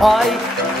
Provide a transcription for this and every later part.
ay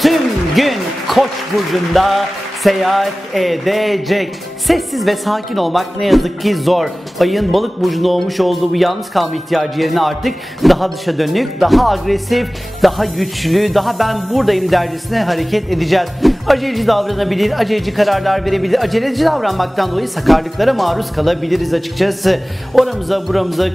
tüm gün Koç burcunda seyahat edecek. Sessiz ve sakin olmak ne yazık ki zor. Ayın balık burcunda olmuş olduğu bu yalnız kalma ihtiyacı yerine artık daha dışa dönük, daha agresif, daha güçlü, daha ben buradayım dercesine hareket edeceğiz. Aceleci davranabilir, aceleci kararlar verebilir, aceleci davranmaktan dolayı sakarlıklara maruz kalabiliriz açıkçası. Oramıza, buramıza,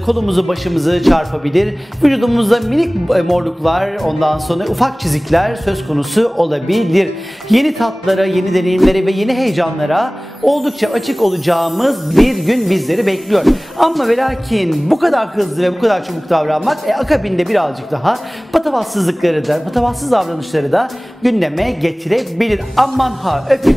kolumuzu, başımızı çarpabilir. Vücudumuzda minik e, morluklar, ondan sonra ufak çizikler söz konusu olabilir. Yeni tatlara, yeni deneyimlere ve yeni heyecanlara oldukça açık olacağımız bir gün bizleri bekliyor. Ama ve lakin bu kadar hızlı ve bu kadar çabuk davranmak e, akabinde birazcık daha patavatsızlıkları da, patavatsız davranışları da gündeme getirebilir. Aman ha öfke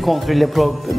kontrolüyle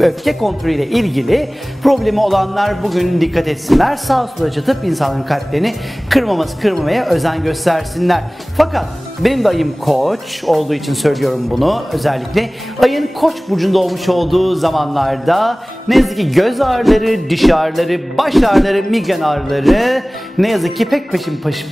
öfke kontrolüyle ilgili problemi olanlar bugün dikkat etsinler. Sağ sola çatıp insanların kalplerini kırmaması kırmamaya özen göstersinler. Fakat benim de ayım koç olduğu için söylüyorum bunu özellikle. Ayın koç burcunda olmuş olduğu zamanlarda ne yazık ki göz ağrıları, diş ağrıları, baş ağrıları, migren ağrıları ne yazık ki pek peşim peşim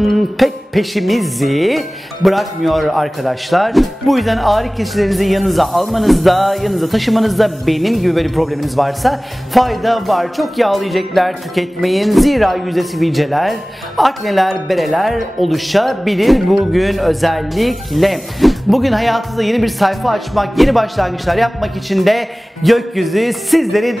pek peşimizi bırakmıyor arkadaşlar. Bu yüzden ağrı kesicilerinizi yanınıza almanızda, yanınıza taşımanızda benim gibi böyle probleminiz varsa fayda var. Çok yağlı yiyecekler tüketmeyin. Zira yüzde sivilceler, akneler, bereler oluşabilir bugün özellikle. Bugün hayatınızda yeni bir sayfa açmak, yeni başlangıçlar yapmak için de gökyüzü sizlerin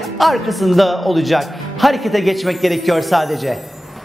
arkasında olacak. Harekete geçmek gerekiyor sadece.